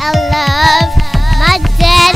I love my dad.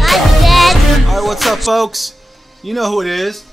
My dad. All right, what's up, folks? You know who it is.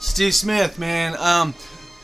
Steve Smith, man. Um,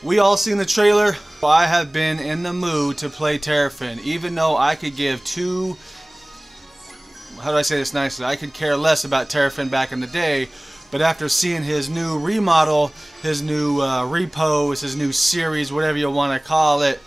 we all seen the trailer. I have been in the mood to play Terrafin, even though I could give two. How do I say this nicely? I could care less about Terrafin back in the day, but after seeing his new remodel, his new uh, repos, his new series, whatever you want to call it,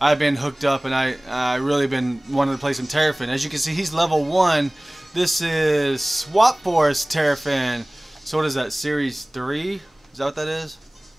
I've been hooked up and I I really been wanting to play some Terrafin. As you can see, he's level one. This is Swap Force Terrafin. So what is that? Series three? Is that what that is?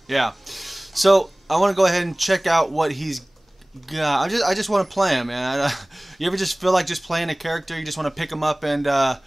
Yeah. So I want to go ahead and check out what he's got. I just I just want to play him, man. I, you ever just feel like just playing a character? You just want to pick him up and uh,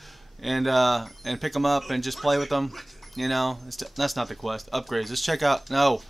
and uh, and pick them up and just play with them. You know, that's not the quest. Upgrades. Let's check out. No,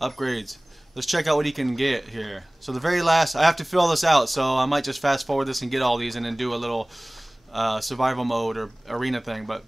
upgrades. Let's check out what he can get here. So the very last, I have to fill this out. So I might just fast forward this and get all these and then do a little uh, survival mode or arena thing. But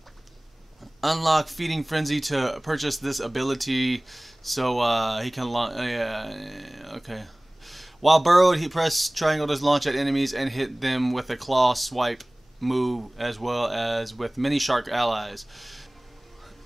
unlock feeding frenzy to purchase this ability so uh, he can launch. Uh, yeah, okay. While burrowed, he press triangle to launch at enemies and hit them with a claw swipe move as well as with many shark allies.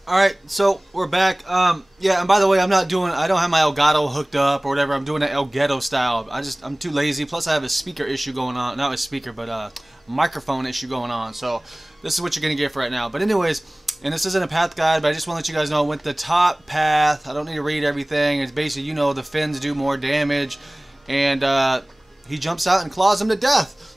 Alright, so we're back. Um, yeah, and by the way, I'm not doing, I don't have my Elgato hooked up or whatever. I'm doing it Elgato style. I just, I'm too lazy. Plus, I have a speaker issue going on. Not a speaker, but a microphone issue going on. So, this is what you're to get for right now. But anyways, and this isn't a path guide, but I just want to let you guys know went the top path. I don't need to read everything. It's basically, you know, the fins do more damage. And, uh, he jumps out and claws him to death.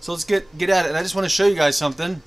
So let's get, get at it. And I just want to show you guys something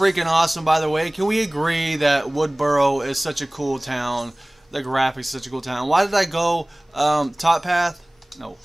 freaking awesome, by the way. Can we agree that Woodburrow is such a cool town? The graphics such a cool town. Why did I go um, top path? No.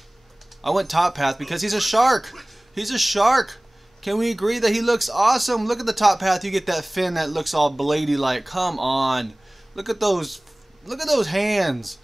I went top path because he's a shark. He's a shark. Can we agree that he looks awesome? Look at the top path. You get that fin that looks all blady like. Come on. Look at those. Look at those hands.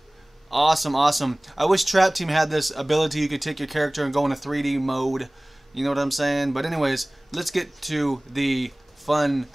Awesome, awesome. I wish Trap Team had this ability. You could take your character and go into 3D mode. You know what I'm saying? But anyways, let's get to the fun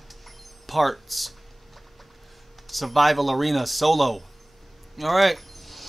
parts. Survival Arena Solo. Alright,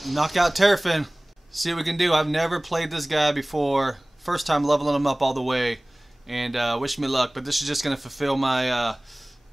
knock out Terrafin. See what we can do. I've never played this guy before. First time leveling him up all the way. And uh, wish me luck, but this is just going to fulfill my uh,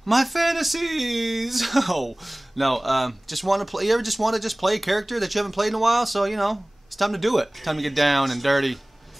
my fantasies. oh, no, um, just want to play. You ever just want to just play a character that you haven't played in a while? So, you know, it's time to do it. Time to get down and dirty.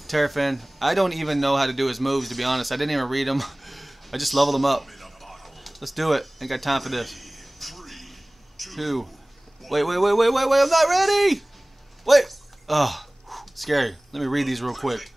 Terrafin. I don't even know how to do his moves, to be honest. I didn't even read them. I just leveled them up. Let's do it. Ain't got time for this. Two. Wait, wait, wait, wait, wait, wait. I'm not ready. Wait. Oh, scary. Let me read these real quick.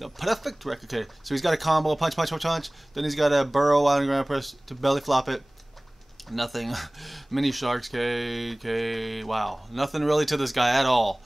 The perfect record. Okay, so he's got a combo, punch, punch, punch, punch. Then he's got a burrow on ground press to belly flop it. Nothing. Mini sharks, K, K. Wow. Nothing really to this guy at all.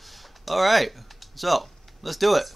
All right. So, let's do it.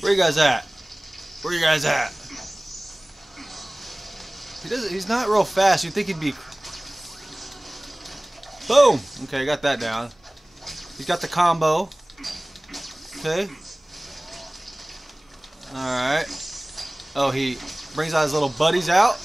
Where you guys at? Where you guys at? He doesn't. He's not real fast. You'd think he'd be. Boom. Okay, I got that down. He's got the combo. Okay. All right. Oh, he brings out his little buddies out.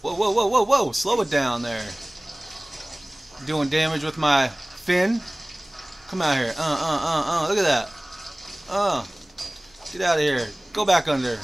Whoa, whoa, whoa, whoa, whoa! Slow it down there. Doing damage with my fin. Come out here. Uh, uh, uh, uh. Look at that. Uh. Get out of here. Go back under.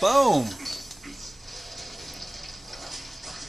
Boom.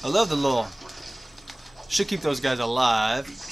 I love the little. Should keep those guys alive.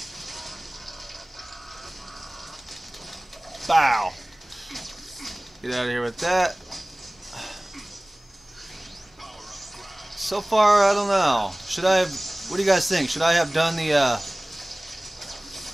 Bow. Get out of here with that. So far, I don't know. Should I have? What do you guys think? Should I have done the uh,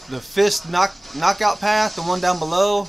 the fist knock knockout path, the one down below,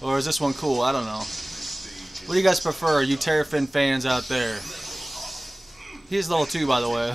or is this one cool? I don't know. What do you guys prefer, you Terrafin fans out there? He's level 2, by the way.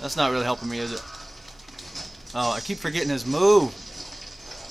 That's not really helping me, is it? Oh, I keep forgetting his move.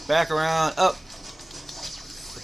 Back around, up.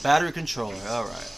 Battery controller, alright.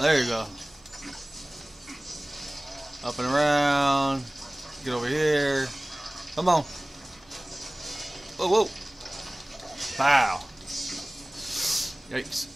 There you go. Up and around. Get over here. Come on. Whoa, whoa. Wow. Yikes.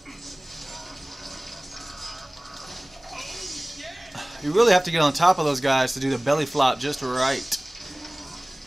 You really have to get on top of those guys to do the belly flop just right.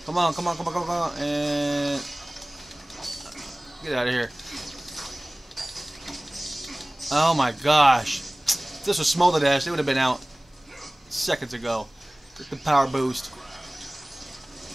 Come on, come on, come on, come on, and get out of here. Oh my gosh. If this was Smolder Dash, they would have been out seconds ago. Get the power boost.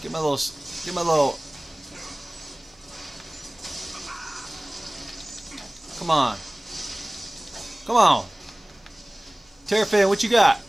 Get my little, get my little. Come on. Come on. Terrafin, what you got?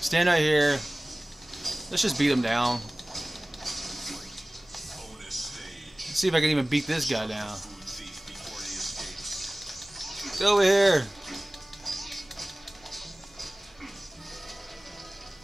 Stand right here. Let's just beat him down. Let's see if I can even beat this guy down. Get over here.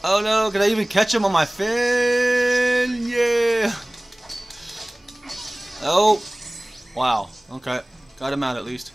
Oh no, can I even catch him on my fin? Yeah. Oh. Wow. Okay. Got him out at least.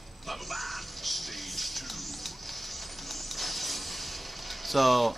So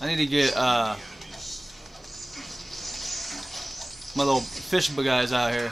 I need to get uh my little fish guys out here.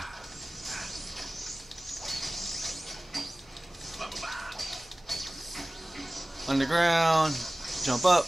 Underground, jump up.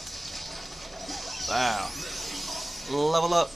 Wow. Level up.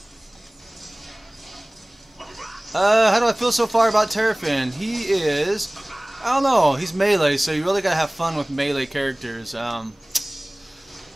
Uh, how do I feel so far about Terrafin? He is, I don't know, he's melee, so you really gotta have fun with melee characters. Um,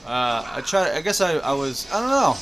uh, I try, I guess I, I was, I don't know,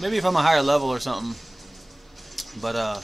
maybe if I'm a higher level or something, but uh,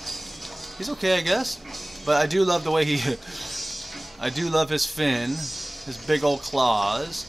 he's okay, I guess. But I do love the way he, I do love his fin, his big old claws,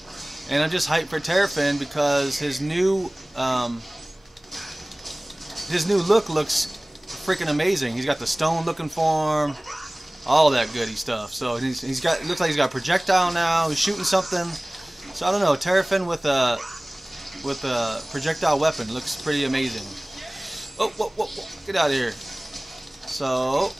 and I'm just hyped for Terrafin because his new, um, his new look looks freaking amazing. He's got the stone looking form, all that goody stuff. So he's, he's got looks like he's got a projectile now. He's shooting something. So I don't know. Terrafin with a with a projectile weapon looks pretty amazing. Oh, whoa, whoa, whoa. get out of here. So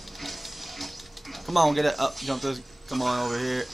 come on, get it up, jump this. Come on over here.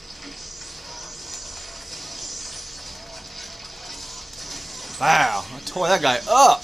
Wow, I tore that guy up.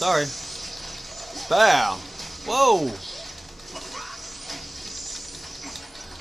Sorry. Bow. Whoa.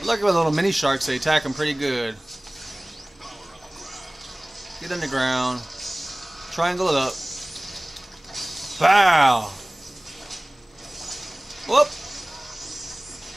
Look at the little mini sharks. They attack them pretty good. Get in the ground. Triangle it up. Bow. Whoop.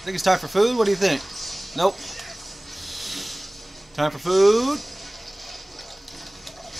Think it's time for food? What do you think? Nope. Time for food.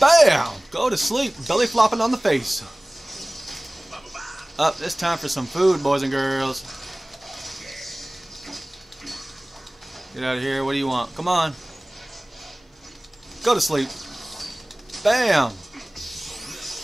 Bam! Go to sleep. Belly flopping on the face. Up, it's time for some food, boys and girls. Get out of here. What do you want? Come on. Go to sleep. Bam!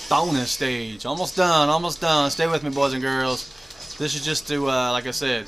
Bonus stage. Almost done. Almost done. Stay with me, boys and girls. This is just to, uh, like I said,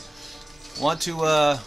want to, uh...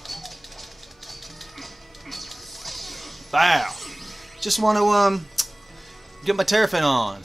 Wow. Just want to, um, get my Terrafin on.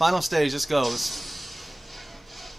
Final stage. Let's go. Let's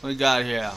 what we got here?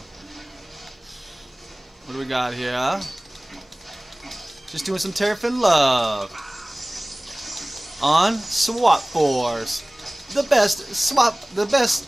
What do we got here? Just doing some Terrafin love. On Swap Force. The best swap the best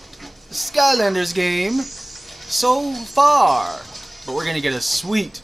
Skylanders game so far. But we're gonna get a sweet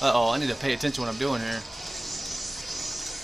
uh oh, I need to pay attention what I'm doing here.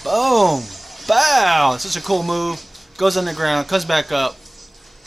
Boom! Bow! Such a cool move. Goes underground, comes back up,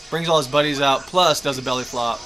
brings all his buddies out, plus does a belly flop.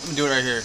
Let me do it right here.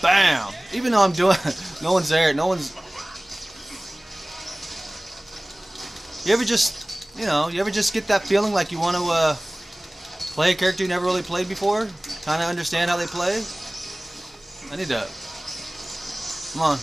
Bam! Even though I'm doing, no one's there, no one's. You ever just, you know, you ever just get that feeling like you want to uh, play a character you never really played before? Kind of understand how they play? I need to. Come on.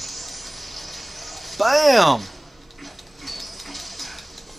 Bam!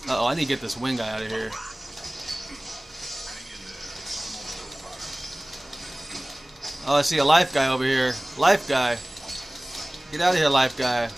Uh oh, I need to get this wing guy out of here. Oh, I see a life guy over here. Life guy. Get out of here, life guy.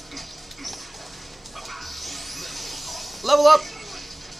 Level up.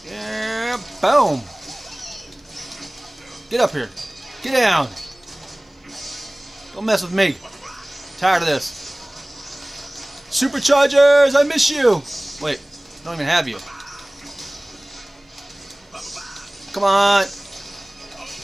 Yeah, boom. Get up here. Get down. Don't mess with me. Tired of this. Superchargers, I miss you. Wait, don't even have you. Come on.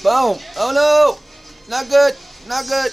Boom. Oh no. Not good. Not good.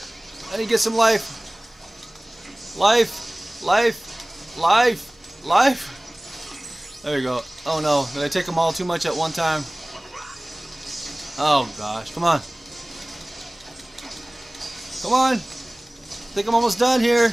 I need to get some life. Life. Life. Life. Life. There you go. Oh no. Did I take them all too much at one time? Oh gosh. Come on. Come on. I think I'm almost done here.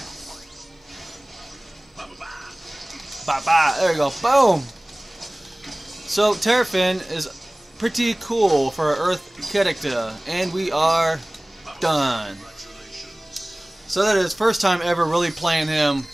Bye bye. There we go. Boom. So Terrafin is pretty cool for an Earth character, and we are done. So that is first time ever really playing him.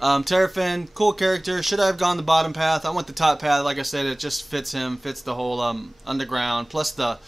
Um, Terrafin, cool character. Should I have gone the bottom path? I went the top path. Like I said, it just fits him, fits the whole um, underground. Plus the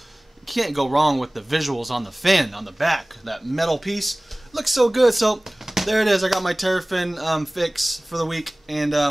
can't go wrong with the visuals on the fin on the back. That metal piece looks so good. So there it is. I got my Terrafin um, fix for the week. And uh,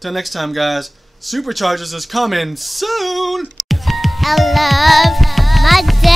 till next time, guys. Superchargers is coming soon. I love my dad.